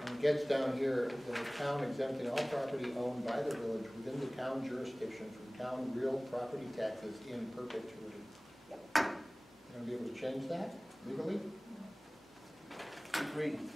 And it gets down here, the town exempting all property owned by the village within the town jurisdiction from town real property taxes in perpetuity. You gonna be able to change that legally? Keep reading.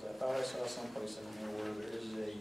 'Cause I thought I saw someplace in there where there is a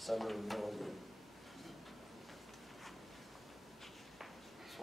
severability.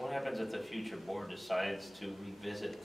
What happens if the future board decides to revisit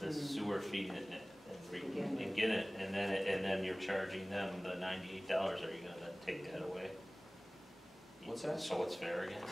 this Mhm. sewer fee and, and re- Again. and get it, and then, it- and then you're charging them the ninety-eight dollars, are you gonna take that away? What's that? So it's fair again?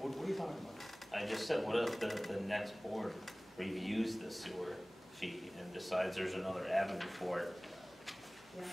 What, what are you talking about? I just said, what if the, the next board reviews the sewer fee and decides there's another avenue for it?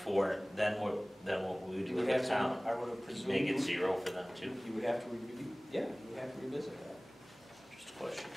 For, it, then what, then what would we You do would with have the to, town? I would have presumed. Make it zero for them too? You would have to review, yeah, you would have to revisit that. Question.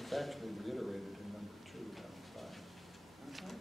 It's actually reiterated in number two down the side.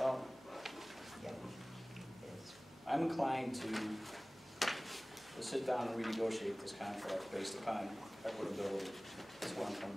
Well, I'm inclined to sit down and renegotiate this contract based upon equitability. That's where I'm from.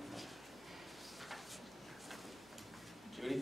Judy?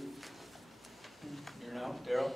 You're now? Daryl?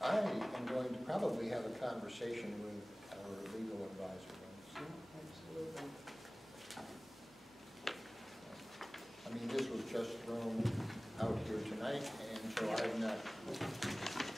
I am going to probably have a conversation with our legal advisor on this. Absolutely. I mean, this was just thrown out here tonight, and so I'm not,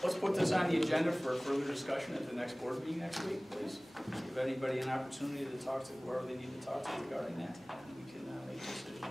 Let's put this on the agenda for further discussion at the next board meeting next week, please. Give anybody an opportunity to talk to whoever they need to talk to regarding that, and we can uh, make a decision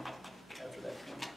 after that. point.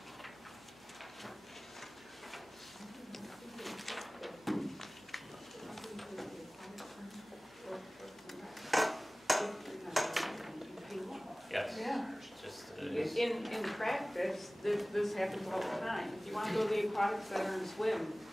Yes. Yeah. Just, uh, In, in practice, this, this happens all the time. If you want to go to the aquatic center and swim, if you're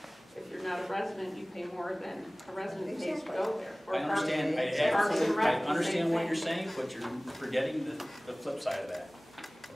not a resident, you pay more than a resident pays to go there. Or I understand, I Parks absolutely, I understand what you're saying, but you're forgetting the, the flip side of that,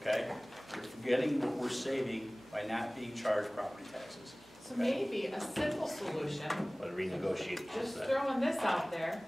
okay? You're forgetting what we're saving by not being charged property taxes. So maybe a simple solution, But renegotiate just that. throwing this out there,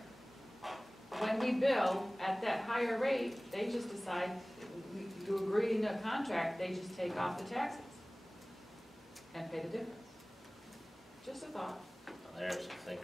when we bill at that higher rate, they just decide, you- you agree in the contract, they just take off the taxes and pay the difference. Just a thought. Oh, there's a thinker.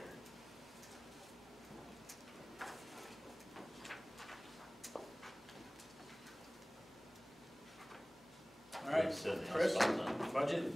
All right, Said, you know, Chris, something. budget,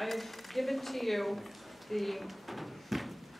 I've given to you the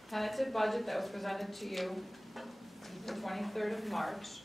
tentative budget that was presented to you the twenty-third of March.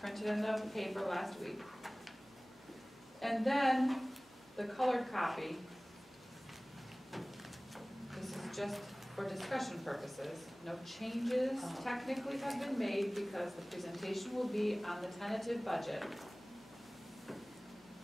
Printed in the paper last week. And then the colored copy. This is just for discussion purposes. No changes oh. technically have been made because the presentation will be on the tentative budget.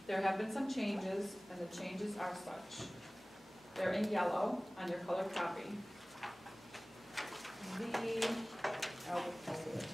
There have been some changes, and the changes are such. They're in yellow on your colored copy. The Oh, I see it.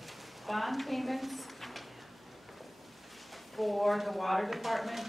bond payments for the water department,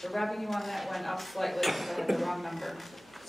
the revenue on that went up slightly because I had the wrong number.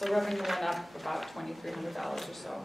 So revenue went up about twenty-three hundred dollars or so.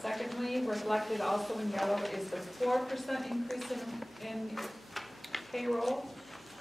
Secondly, reflected also in yellow is the four percent increase in, in payroll,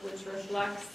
which reflects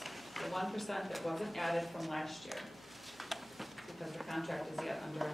the one percent that wasn't added from last year. Because the contract is yet under,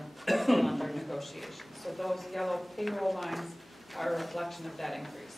under negotiation. So those yellow payroll lines are a reflection of that increase.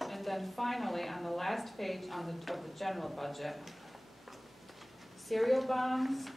And then finally, on the last page on the, of the general budget, serial bonds,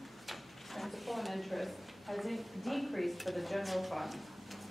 principal and interest, has decreased for the general fund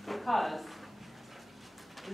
because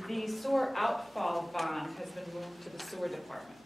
the sewer outfall bond has been moved to the sewer department.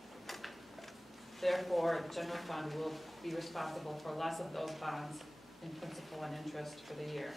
Therefore, the general fund will be responsible for less of those bonds in principal and interest for the year.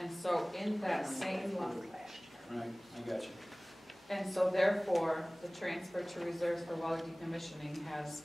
And so in that same line, Right, I got you. And so therefore, the transfer to reserves for water decommissioning has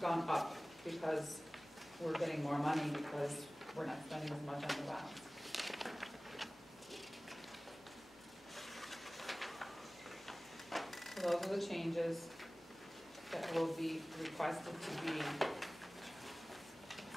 gone up because we're getting more money because we're not spending as much on the bonds. So those are the changes that will be requested to be,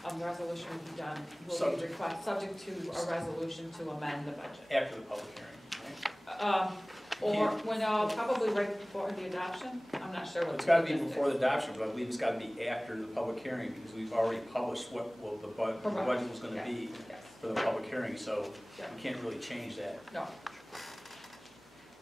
um, the resolution will be done, will be Subject. request, subject to a resolution to amend the budget. After the public hearing, right? Um, or, well, no, probably right before the adoption, I'm not sure what. It's gotta be before the adoption, but I believe it's gotta be after the public hearing, because we've already published what, well, the bud, the Correct. budget was gonna be Yes, for the public hearing, so Yeah. you can't really change that. no.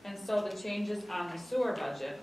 And so the changes on the sewer budget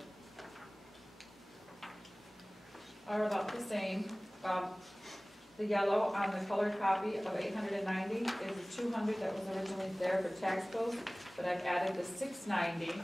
are about the same. Um, the yellow on the colored copy of eight hundred and ninety is the two hundred that was originally there for tax bills, but I've added the six ninety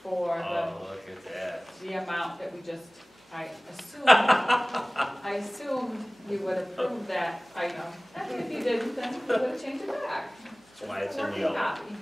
for the Oh, look at that. the amount that we just, I assumed, I assumed you would approve that item. And if you didn't, then we would have changed it back. That's why it's in Working yellow. copy.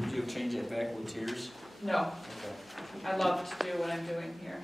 Would you change that back with tears? No, Okay. I love to do what I'm doing here.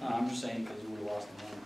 No, I'm just saying, because we would've lost the money.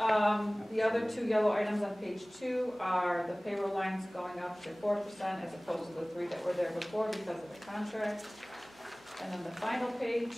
Um, the other two yellow items on page two are the payroll lines going up to four percent as opposed to the three that were there before because of the contract. And then the final page,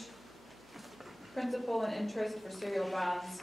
principal and interest for serial bonds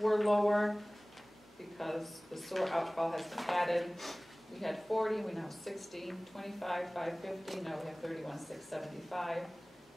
were lower because the sewer outfall has been added. We had forty, we now have 60, 25, five fifty, now we have thirty-one, six seventy-five.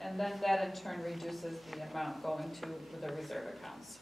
And then that in turn reduces the amount going to the reserve accounts.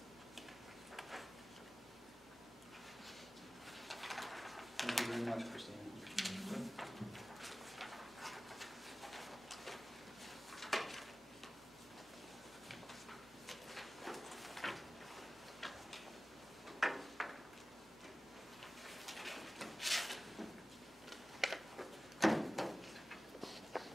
Thank you very much, Christina.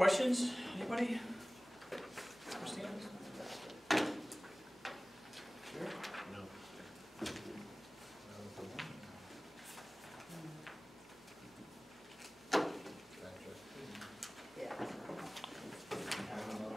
Questions, anybody? Christina?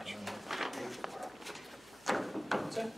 Sure. What's that?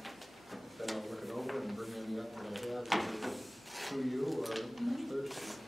Then I'll look it over and bring any up that I have either to you or next Thursday.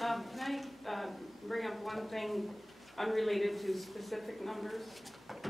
Um, can I, uh, bring up one thing unrelated to specific numbers?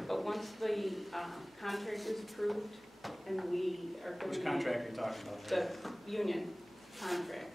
But once the, uh, contract is approved and we are going. Which contract are you talking about? The union, contract.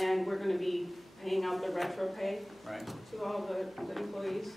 And we're gonna be paying out the retro pay Right, to all the the employees.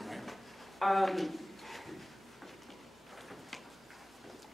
right. Um,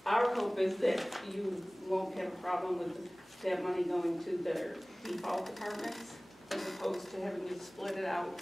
Our hope is that you won't have a problem with that money going to their default departments as opposed to having to split it out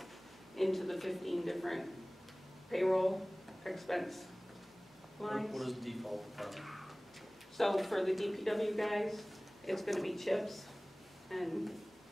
into the fifteen different payroll expense lines. what is the default department? So for the DPW guys, it's gonna be chips and.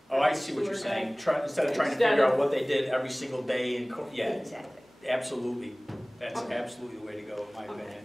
Oh, I see what you're saying, try, instead of trying to Instead figure out of- what they did every single day and, co- yeah, Exactly. absolutely. That's Okay. absolutely the way to go, in my Okay. opinion.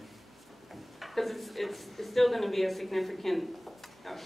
Because it's, it's, it's still gonna be a significant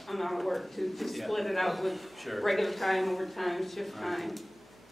amount of work to, to Yeah. split it out with Sure. regular time, overtime, shift Right. time,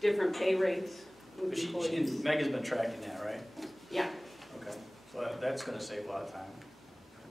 different pay rates with But she, she, employees. and Meg has been tracking that, right? Yeah, Okay, so that, that's gonna save a lot of time.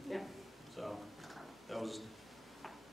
Yeah. So, that was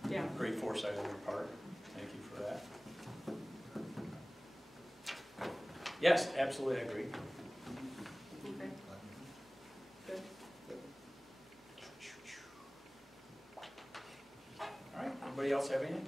yeah. great foresight on your part, thank you for that. Yes, absolutely, I agree. Okay. Good. All right, anybody else have anything?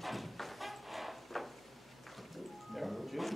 There, Jude?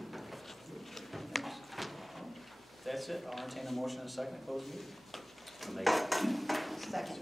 That's it, I'll entertain a motion in a second, to close the meeting. I'll make it. Second.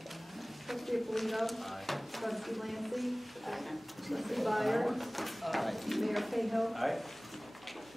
Trustee Polito, Aye. trustee Lancy, Okay. trustee Byers, Aye. Mayor Cahill, Aye,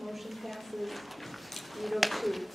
motion passes eight oh two.